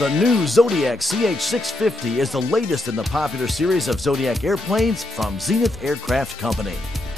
The new Zodiac CH650 is the latest in the popular series of Zodiac airplanes from Zenith Aircraft Company.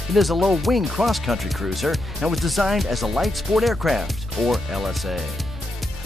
It is a low wing cross country cruiser and was designed as a light sport aircraft, or LSA.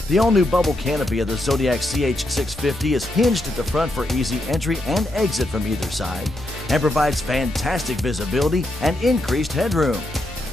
The all new bubble canopy of the Zodiac CH650 is hinged at the front for easy entry and exit from either side and provides fantastic visibility and increased headroom.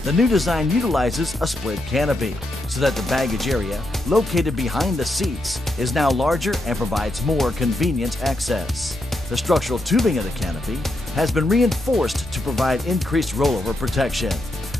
The new design utilizes a split canopy so that the baggage area, located behind the seats, is now larger and provides more convenient access. The structural tubing of the canopy has been reinforced to provide increased rollover protection.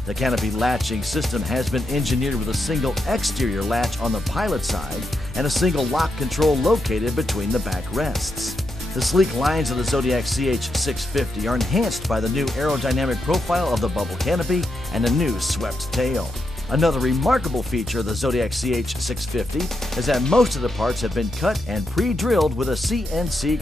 The canopy latching system has been engineered with a single exterior latch on the pilot side and a single lock control located between the back rests. The sleek lines of the Zodiac CH650 are enhanced by the new aerodynamic profile of the bubble canopy and a new swept tail. Another remarkable feature of the Zodiac CH650 is that most of the parts have been cut and pre-drilled with a CNC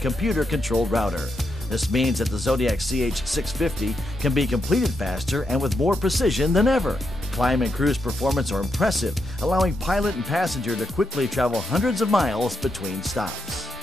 computer-controlled router. This means that the Zodiac CH650 can be completed faster and with more precision than ever. Climb and cruise performance are impressive, allowing pilot and passenger to quickly travel hundreds of miles between stops.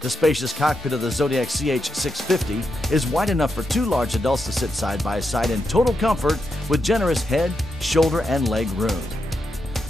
The spacious cockpit of the Zodiac CH650 is wide enough for two large adults to sit side by side in total comfort with generous head, shoulder, and leg room.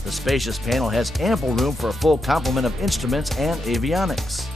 The spacious panel has ample room for a full complement of instruments and avionics.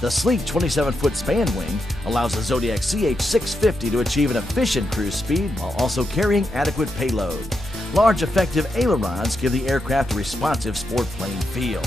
The sleek 27 foot span wing allows the Zodiac CH650 to achieve an efficient cruise speed while also carrying adequate payload. Large effective ailerons give the aircraft a responsive sport plane feel.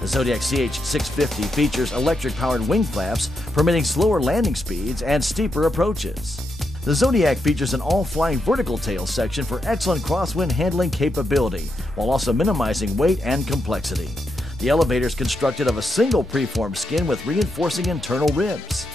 The Zodiac CH650 features electric powered wing flaps, permitting slower landing speeds and steeper approaches. The Zodiac features an all flying vertical tail section for excellent crosswind handling capability, while also minimizing weight and complexity. The elevator is constructed of a single preformed skin with reinforcing internal ribs.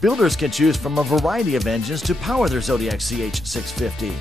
Builders can choose from a variety of engines to power their Zodiac CH650.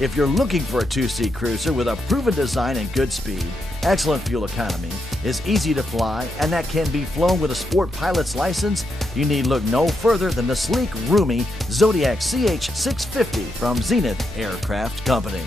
If you're looking for a two-seat cruiser with a proven design and good speed, excellent fuel economy, is easy to fly, and that can be flown with a sport pilot's license, you need look no further than the sleek, roomy Zodiac CH650 from Zenith Aircraft Company.